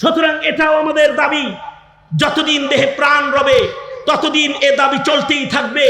সুতরাং এটাও আমাদের দাবি। যতদিন দেহে প্রাণ রবে, ততদিন এ দাবি চলতেই থাকবে।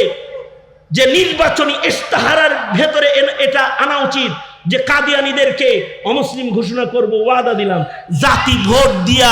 যে নির্বাচনী ইস্তাহারের ভেতরে এটা আনা উচিত, যে কাদিয়ানিদেরকে অমুসলিম ঘোষণা করব, ওয়াদা দিলাম। জাতি ভোট দিয়া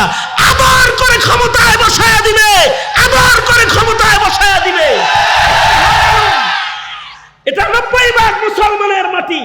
আবার করে ক্ষমতায় বসায়া দিবে, আবার করে ক্ষমতায় বসায়া দিবে। এটা নব্বই ভাগ মুসলমানের মাটি।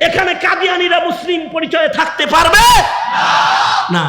এখানে কাদিয়ানিরা মুসলিম পরিচয়ে থাকতে পারবে? না।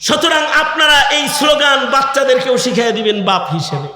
সুতরাং আপনারা এই স্লোগান বাচ্চাদেরকেও শিখিয়ে দিবেন বাপ হিসেবে।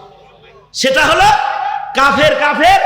সেটা হলো, কাফের কাফের।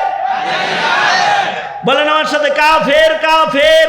বলেন আমার সাথে, কাফের কাফের।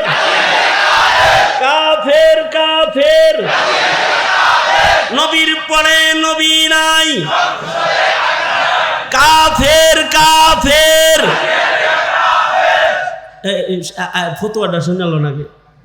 কাফের কাফের। নবীর পরে নবী নাই। কাফের কাফের। ফতোয়াটা শোনালো নাকি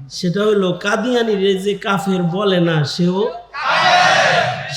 সেটা হলো কাদিয়ানি রে যে কাফের বলে না, সেও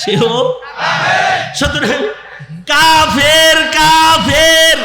সেও সুতরাং কাফের কাফের।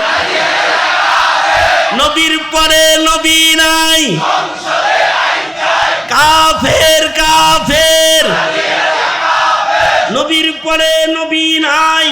নবীর পরে নবী নাই। কাফের কাফের। নবীর পরে নবী নাই।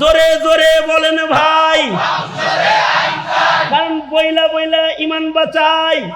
জোরে জোরে বলেন ভাই। বইলা বইলা ইমান বাঁচাই।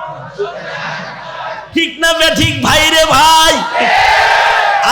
ঠিক না ঠিক ভাই রে ভাই।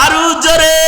আরু জোরে।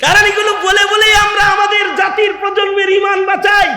কারণ এগুলো বলে বলে আমরা আমাদের জাতির প্রজন্মের ইমান বাঁচাই।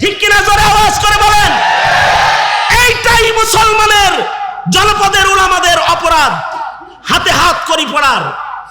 ঠিক কিনা জোরে আওয়াজ করে বলেন? এইটাই মুসলমানের, জনপদের ওলামাদের অপরাধ। হাতে হাত করি পড়ার।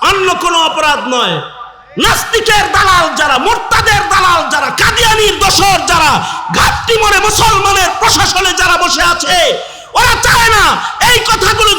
অন্য কোনো অপরাধ নয়। নাস্তিকের দালাল যারা, মোর্তাদের দালাল যারা দোসর যারা ঘাটতি মনে মুসলমানের প্রশাসনে যারা বসে আছে, ওরা চায় না এই কথাগুলো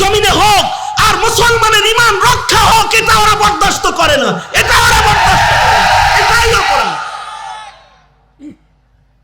জমিনে হোক আর মুসলমানের ইমান রক্ষা হোক, এটা ওরা বরদাস্ত করে না। এটা ওরা বরদাস্ত এটাই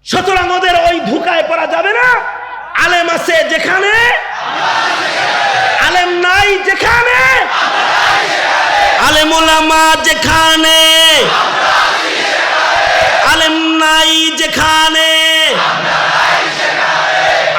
সুতরাং ওদের ওই ধুকায় পড়া যাবে না। আলেম আছে যেখানে? আলেম নাই যেখানে? আলেম ওলামা যেখানে? নাই যেখানে।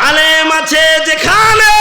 আলেম আছে যেখানে।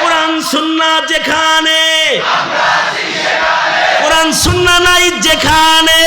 কোরআন সুন্না যেখানে। কোরআন সুন্না নাই যেখানে।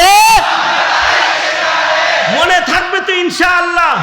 মনে থাকবে তো ইনশাআল্লাহ।